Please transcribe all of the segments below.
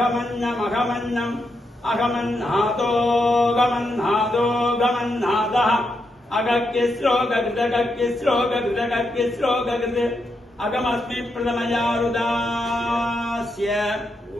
अघमन्नमघमन्नम् अघमन्नादोऽगमन्नादो गमन्नादः अगकिस्रो गगृदगकिस्रो गगृदगकिस्रो गगृद अगमस्मि प्रथमया रुदास्य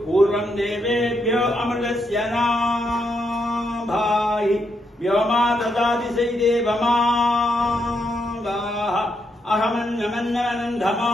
पूर्वम् देवेभ्यो अमृतस्य नाभाहि। व्योमा ददाति देवमा वाः अहमन्नमन्नमन्धमा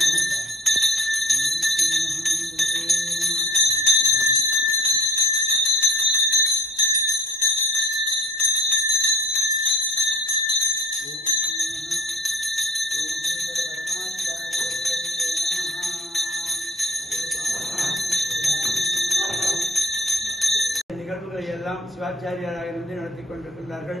எல்லாம் சிவாச்சாரியாராக இருந்து நடத்தி கொண்டிருக்கின்றார்கள்.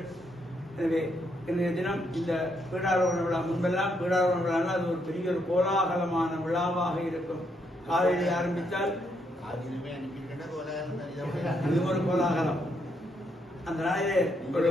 எனவே இன்றைய தினம் இந்த பீடாரோகண விழா முன்பெல்லாம் பீடாரோகண விழான்னா அது ஒரு பெரிய ஒரு கோலாகலமான விழாவாக இருக்கும். காலையில் ஆரம்பித்தால் இது ஒரு கோலாகலம். அந்த நாளிலே ஒரு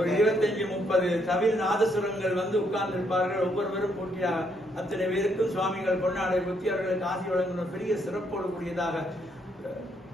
ஒரு இருபத்தஞ்சு முப்பது தவில் நாதசுரங்கள் வந்து உட்கார்ந்திருப்பார்கள். ஒவ்வொருவரும் போட்டியாக அத்தனை பேருக்கும் சுவாமிகள் கொண்டாடை புத்தி அவர்களுக்கு ஆசி வழங்குகிற பெரிய சிறப்போடு கூடியதாக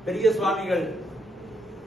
பெரிய சுவாமிகள்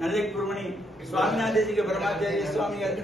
நல்லை குருமணி சுவாமிநாதேசிக பரமாச்சாரிய சுவாமிகள்.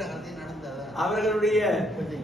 அவர்களுடைய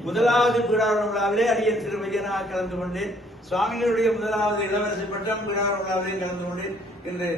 முதலாவது பீடாரோட விழாவிலே அடியன் திருவையனாக கலந்து கொண்டேன். சுவாமிகளுடைய முதலாவது இளவரசி பட்டம் பீடாரோட விழாவிலே கலந்து கொண்டேன். என்று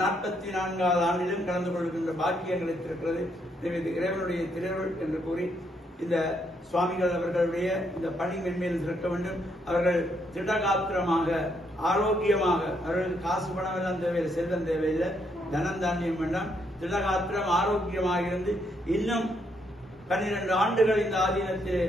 நாற்பத்தி நான்காவது ஆண்டிலும் கலந்து கொள்கின்ற பாக்கியம் கிடைத்திருக்கிறது எனவே இது இறைவனுடைய திருவள் என்று கூறி இந்த சுவாமிகள் அவர்களுடைய இந்த பணி மென்மேல் திறக்க வேண்டும். அவர்கள் திடகாத்திரமாக ஆரோக்கியமாக அவர்களுக்கு காசு பணம் எல்லாம் தேவையில்லை செல்வம் தேவையில்லை. தனம் தானியம் வேண்டாம். திடகாத்திரம் ஆரோக்கியமாக இருந்து இன்னும் பன்னிரண்டு ஆண்டுகள் இந்த ஆதீனத்திலே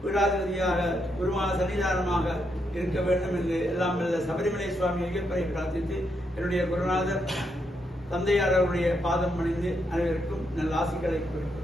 பீடாதிபதியாக குருமாக சன்னிதானமாக இருக்க வேண்டும் என்று எல்லாம் வல்ல சபரிமலை சுவாமி ஐயப்பரை பிரார்த்தித்து என்னுடைய குருநாதர் தந்தையார் அவருடைய பாதம் பணிந்து அனைவருக்கும் நல்ல ஆசைகளை குறிப்பிடுகிறேன்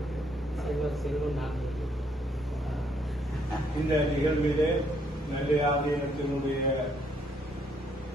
இந்த நிகழ்விலே நல்ல ஆதீனத்தினுடைய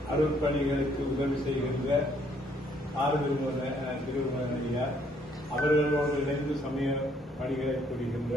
அருட்பணிகளுக்கு உதவி செய்கின்ற ஆறுதல் திருமண அவர்களோடு இணைந்து சமய பணிகளை புரிகின்ற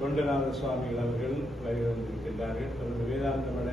தொண்டநாத சுவாமிகள் அவர்கள் வருகை வந்திருக்கின்றார்கள் தொடர்ந்து வேதாந்த மட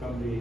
தம்பி